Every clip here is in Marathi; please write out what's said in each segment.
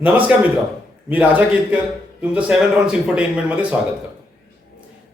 नमस्कार मित्र मी राजा केतकर तुमचं सेव्हन राऊंड इन्फोटेनमेंटमध्ये स्वागत करतो.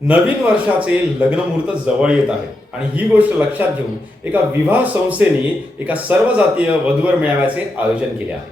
नवीन वर्षाचे लग्न मुहूर्त जवळ येत आहे आणि ही गोष्ट लक्षात घेऊन एका विवाह संस्थेने एका सर्व जातीय वधूवर मेळाव्याचे आयोजन केले आहे.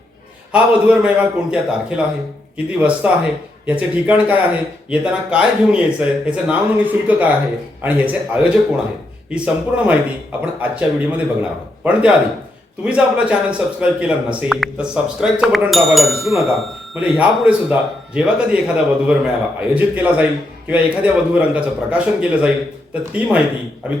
हा वधूवर मेळावा कोणत्या तारखेला आहे? किती वाजता आहे? याचे ठिकाण काय आहे? येताना काय घेऊन यायचं आहे याचं नाव नोंदणी शुल्क काय आहे? आणि याचे आयोजक कोण आहेत? ही संपूर्ण माहिती आपण आजच्या व्हिडिओमध्ये बघणार आहोत. पण त्याआधी तुम्ही जर आपला चॅनल सबस्क्राईब केला नसेल तर सबस्क्राईबचं बटन दाबायला विसरू नका. म्हणजे ह्यापुढे सुद्धा जेव्हा कधी एखादा वधूवर मेळावा आयोजित केला जाईल किंवा एखाद्या वधूवर अंकाचं प्रकाशन केलं जाईल तर ती माहिती आम्ही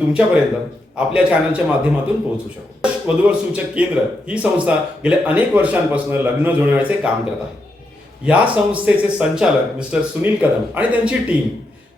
तुमच्यापर्यंत आपल्या चॅनलच्या माध्यमातून पोहोचू शकतो वधूवर सूचक केंद्र ही संस्था गेल्या अनेक वर्षांपासून लग्न जुळवण्याचे काम करत आहे. या संस्थेचे संचालक मिस्टर सुनील कदम आणि त्यांची टीम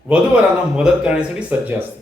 वधूवरांना मदत करण्यासाठी सज्ज असते.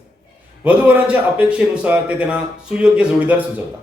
वधूवरांच्या अपेक्षेनुसार ते त्यांना सुयोग्य जोडीदार सुचवतात.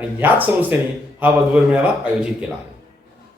आणि ह्याच संस्थेने हा वधूवर मेळावा आयोजित केला आहे.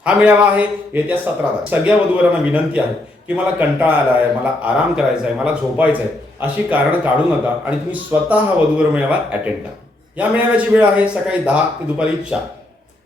हा मेळावा आहे येत्या सतरा तारीख. सगळ्या वधूवरांना विनंती आहे की मला कंटाळा आला आहे मला आराम करायचा आहे मला झोपायचं आहे अशी कारण काढू नका आणि तुम्ही स्वतः हा वधूवर मेळावा अटेंड करा. या मेळाव्याची वेळ आहे सकाळी दहा ते दुपारी चार.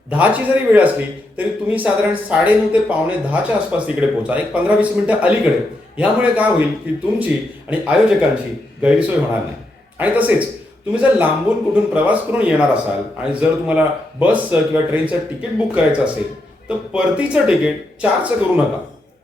दहाची जरी वेळ असली तरी तुम्ही साधारण साडेनऊ ते पावणे दहाच्या आसपास तिकडे पोहोचा. एक पंधरा वीस मिनिटं अलीकडे. यामुळे काय होईल की तुमची आणि आयोजकांची गैरसोय होणार नाही. आणि तसेच तुम्ही जर लांबून कुठून प्रवास करून येणार असाल आणि जर तुम्हाला बसचं किंवा ट्रेनचं तिकीट बुक करायचं असेल तर परतीचं तिकीट चारचं करू नका.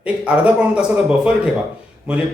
एक अर्धा पाऊण तासाचा बफर ठेवा. म्हणजे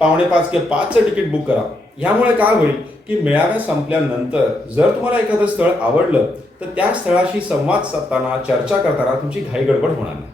पावणे पाच किंवा पाचचं तिकीट बुक करा. यामुळे काय होईल की मेळाव्या संपल्यानंतर जर तुम्हाला एखादं स्थळ आवडलं तर त्या स्थळाशी संवाद साधताना चर्चा करताना तुमची घाई गडबड होणार नाही.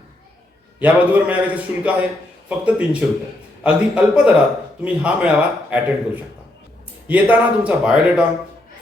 याबद्दल मेळाव्याचे शुल्क आहे फक्त तीनशे रुपये. अगदी अल्प दरात तुम्ही हा मेळावा अटेंड करू शकता. येताना तुमचा बायोडेटा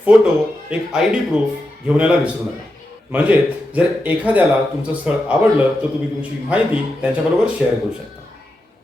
फोटो एक आय डी प्रूफ घेऊन यायला विसरू नका. म्हणजे जर एखाद्याला तुमचं स्थळ आवडलं तर तुम्ही तुमची माहिती त्यांच्याबरोबर शेअर करू शकता.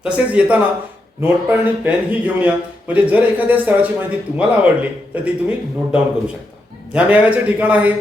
तसेच येताना नोटपॅड आणि पेन ही घेऊन या. म्हणजे जर एखाद्या स्थळाची माहिती तुम्हाला आवडली तर ती तुम्ही नोट डाऊन करू शकता. ह्या मेळाव्याचे ठिकाण आहे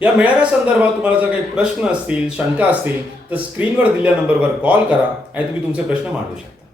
या मेळाव्या संदर्भात तुम्हाला जर काही प्रश्न असतील शंका असतील तर स्क्रीनवर दिलेल्या नंबरवर कॉल करा आणि तुम्ही तुमचे प्रश्न मांडू शकता.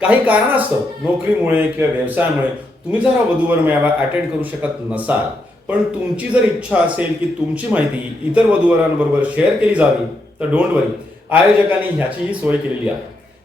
काही कारणास्तव नोकरीमुळे किंवा व्यवसायामुळे तुम्ही जर हा वधूवर मेळावा अटेंड करू शकत नसाल पण तुमची जर इच्छा असेल की तुमची माहिती इतर वधूवरांबरोबर शेअर केली जावी तर डोंट वरी आयोजकांनी ह्याचीही सोय केलेली आहे.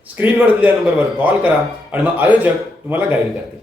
स्क्रीनवर दिलेल्या नंबरवर कॉल करा आणि मग आयोजक तुम्हाला गाईड करतील.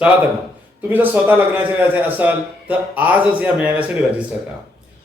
चला तर मग तुम्ही जर स्वतः लग्नाचे व्यायचे असाल तर आजच या मेळाव्यासाठी रजिस्टर करा.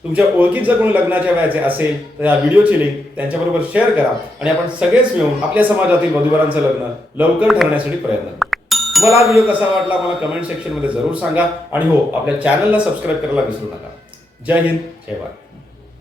तुमच्या ओळखीत जर कोणी लग्नाच्या वयाचे असेल तर या व्हिडिओची लिंक त्यांच्याबरोबर शेअर करा आणि आपण सगळेच मिळून आपल्या समाजातील वधूवरांचं लग्न लवकर ठरण्यासाठी प्रयत्न करू. तुम्हाला हा व्हिडिओ कसा वाटला मला कमेंट सेक्शनमध्ये जरूर सांगा आणि हो आपल्या चॅनलला सबस्क्राईब करायला विसरू नका. जय हिंद जय भारत.